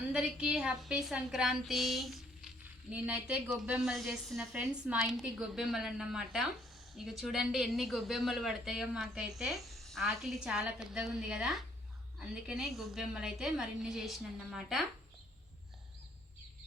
అందరికీ హ్యాపీ సంక్రాంతి. నేనైతే గొబ్బెమ్మలు చేస్తున్న ఫ్రెండ్స్ మా ఇంటి గొబ్బెమ్మలు అన్నమాట. ఇక చూడండి ఎన్ని గొబ్బెమ్మలు పడతాయో మాకైతే. ఆకిలి చాలా పెద్దగా ఉంది కదా అందుకనే గొబ్బెమ్మలు అయితే మరిన్ని చేసిన అన్నమాట.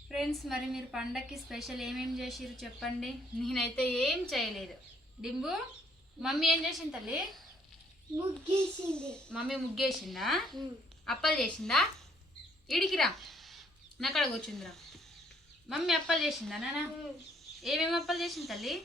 ఫ్రెండ్స్ మరి మీరు పండక్కి స్పెషల్ ఏమేమి చేసిరు చెప్పండి. నేనైతే ఏం చేయలేదు. డింబు మమ్మీ ఏం చేసింది తల్లి? ముగ్గేసింది. మమ్మీ ముగ్గేసిందా? అప్పలు చేసిందా? ఇడికిరా నాకడ కూర్చుందిరా. మమ్మీ అప్పలు చేసిందా నాన్న ఏమేమి అప్పలు చేసింది తల్లి?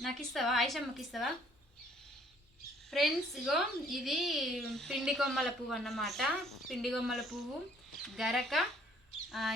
నాకు ఇస్తావా ఆయిషమ్మకి ఇస్తావా? ఫ్రెండ్స్ ఇగో ఇది పిండి కొమ్మల పువ్వు అన్నమాట. పిండి కొమ్మల పువ్వు గరక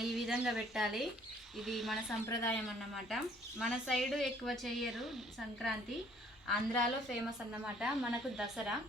ఈ విధంగా పెట్టాలి. ఇది మన సంప్రదాయం అన్నమాట. మన సైడు ఎక్కువ చెయ్యరు సంక్రాంతి. ఆంధ్రాలో ఫేమస్ అన్నమాట. మనకు దసరా.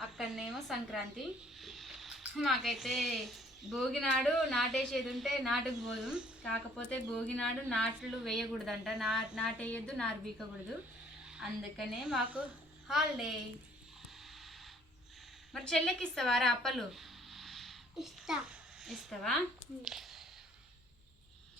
అక్కడనేమో సంక్రాంతి. మాకైతే భోగినాడు నాటేసేది ఉంటే నాటుకు పోదు. కాకపోతే భోగినాడు నాట్లు వేయకూడదంట. నా నాటేయద్దు నారు బీకకూడదు అందుకనే మాకు హాలిడే. మరి చెల్లెకి ఇస్తావా రా అప్పలు. ఇస్తా. ఇస్తావా?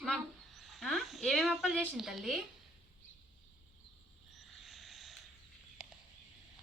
మా? ఏమేమి అప్పలు చేసింది తల్లి?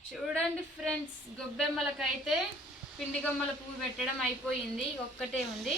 చూడండి ఫ్రెండ్స్ గొబ్బెమ్మలకైతే పిండి గొమ్మల పువ్వు పెట్టడం అయిపోయింది. ఒక్కటే ఉంది.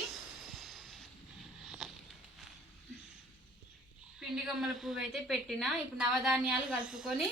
పిండి గొమ్మల పువ్వు అయితే పెట్టిన. ఇప్పుడు నవధాన్యాలు కలుపుకొని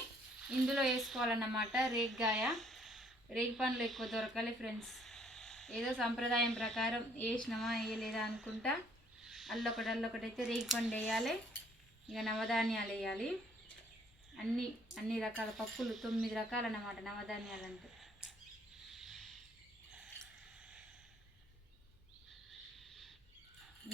ఇందులో వేసుకోవాలన్నమాట. రేగ్గాయ. రేగి పండ్లు ఎక్కువ దొరకాలి ఫ్రెండ్స్. ఏదో సంప్రదాయం ప్రకారం వేసినామా వేయలేదా అనుకుంటా. అల్లొకటి అల్లొకటి అయితే రేగి పండు వేయాలి. ఇక నవధాన్యాలు వేయాలి. అన్ని అన్ని రకాల పప్పులు తొమ్మిది రకాలన్నమాట నవధాన్యాలు అంటే.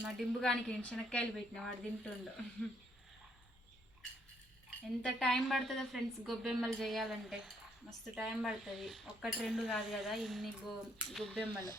మా డింబుగానికి నేను శనక్కాయలు పెట్టిన వాడు తింటుండు. ఎంత టైం పడుతుందో ఫ్రెండ్స్ గొబ్బెమ్మలు చేయాలంటే. మస్తు టైం పడుతుంది. ఒక్కటి రెండు కాదు కదా ఇన్ని గో గొబ్బెమ్మలు.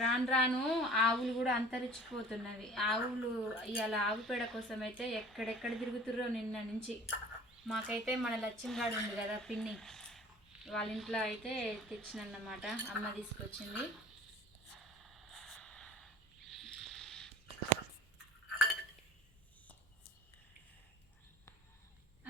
రాను రాను ఆవులు కూడా అంతరించిపోతున్నవి ఆవులు ఇవాళ ఆవు పేడ కోసం అయితే ఎక్కడెక్కడ తిరుగుతుర్రో నిన్న నుంచి. మాకైతే మన లక్ష్మీగాడు ఉంది కదా పిన్ని. వాళ్ళ ఇంట్లో అయితే తెచ్చినన్నమాట. అమ్మ తీసుకొచ్చింది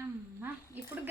అమ్మ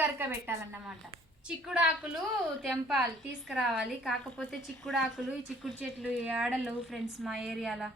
కరక పెట్టాలన్నమాట చిక్కుడు ఆకులు తెంపాలి తీసుకురావాలి. కాకపోతే చిక్కుడాకులు ఈ చిక్కుడు చెట్లు ఏడలేవు ఫ్రెండ్స్ మా ఏరియాలో.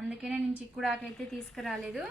అందుకనే నేను చిక్కుడాకు అయితే తీసుకురాలేదు.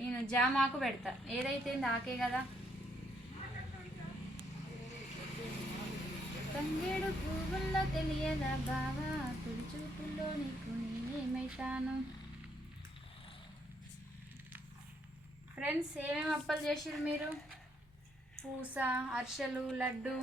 నేను జామాకు పెడతా. ఏదైతే ఆకే కదా. తంగేడు పువ్వుల్లో తెలియదా బావా? తొలి చూపుల్లో నీకు నేనేమైతాను? ఫ్రెండ్స్ ఏమేమి అప్పలు చేసిరు మీరు? పూస అర్షలు లడ్డు.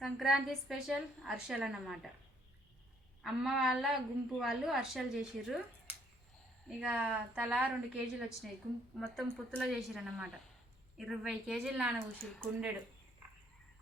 సంక్రాంతి స్పెషల్ అర్షలు అన్నమాట. అమ్మ వాళ్ళ గుంపు వాళ్ళు అర్షలు చేసిర్రు. ఇక తలా రెండు కేజీలు వచ్చినాయి. గుంపు మొత్తం పుత్తులో చేసిరన్నమాట. ఇరవై కేజీలు నానబోసిరు కుండెడు.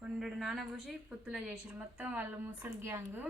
కుండెడు నానబూసి పుత్తులో చేసిరు మొత్తం వాళ్ళు ముసలి గ్యాంగ్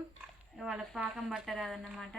వాళ్ళ పాకం పట్టరాదన్నమాట.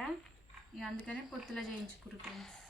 ఇక అందుకని పొత్తులో చేయించుకురు ఫ్రెండ్స్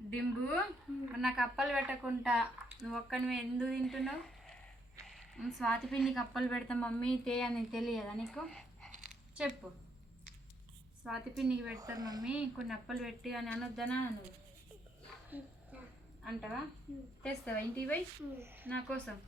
డింబు నాకు అప్పలు పెట్టకుండా నువ్వు ఒక్కనివి ఎందుకు తింటున్నావు? స్వాతి పిండికి అప్పలు పెడతా మమ్మీ తే అని తెలియదా నీకు? చెప్పు. స్వాతి పిండికి పెడతారు మమ్మీ కొన్ని అప్పలు పెట్టి అని అనొద్దనా నువ్వు అంటావా? తెస్తావా ఇంటికి పోయి? నా కోసం.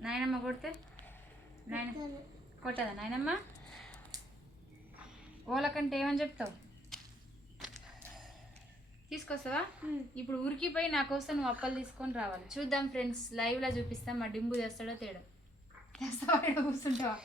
నాయనమ్మ కొడితే? నాయన కొట్టదా నాయనమ్మ? ఓలకంటే ఏమని చెప్తావు? తీసుకొస్తావా? ఇప్పుడు ఉరికిపోయి నా కోసం నువ్వు అప్పలు తీసుకొని రావాలి. చూద్దాం ఫ్రెండ్స్ లైవ్లో చూపిస్తాం మా డింబు తెస్తాడో తేడా. తెస్తావా ఈడ కూర్చుంటావా.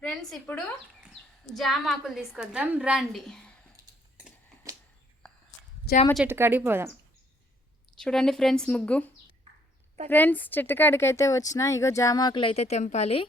ఫ్రెండ్స్ ఇప్పుడు జామ ఆకులు తీసుకొద్దాం. రండి. జామ చెట్టు కడిగిపోదాం చూడండి ఫ్రెండ్స్ ముగ్గు. ఫ్రెండ్స్ చెట్టు కాడికి అయితే వచ్చిన ఇగో జామాకులు అయితే తెంపాలి.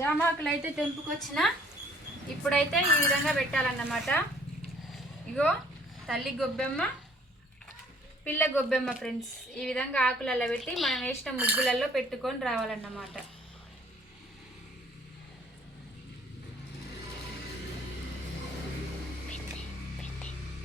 జామాకులు అయితే తెంపుకొచ్చిన. ఇప్పుడైతే ఈ విధంగా పెట్టాలన్నమాట. ఇగో తల్లి గొబ్బెమ్మ పిల్ల గొబ్బెమ్మ ఫ్రెండ్స్. ఈ విధంగా ఆకులలో పెట్టి మనం వేసిన ముగ్గులలో పెట్టుకొని రావాలన్నమాట.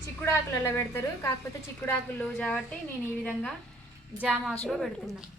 చిక్కుడు ఆకులలో పెడతారు. కాకపోతే చిక్కుడు ఆకులు కాబట్టి నేను ఈ విధంగా జామ ఆకులో పెడుతున్నాను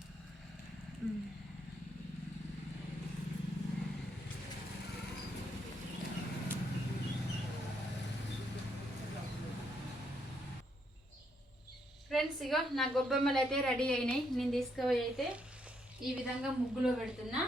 ఫ్రెండ్స్ ఇగో నా గొబ్బెమ్మలు అయితే రెడీ అయినాయి. నేను తీసుకుపోయి అయితే ఈ విధంగా ముగ్గులో పెడుతున్నా.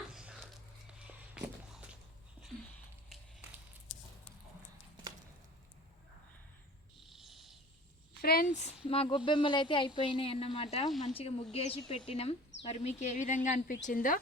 ఫ్రెండ్స్ మా గొబ్బెమ్మలు అయితే అయిపోయినాయి అన్నమాట. మంచిగా ముగ్గేసి పెట్టినాం. మరి మీకు ఏ విధంగా అనిపించిందో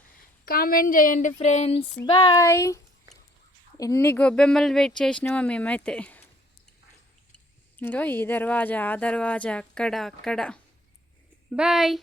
కామెంట్ చేయండి ఫ్రెండ్స్. బాయ్. ఎన్ని గొబ్బెమ్మలు వెయిట్ చేసినామో మేమైతే. ఇంకో ఈ దర్వాజా ఆ దర్వాజా అక్కడ అక్కడ. బాయ్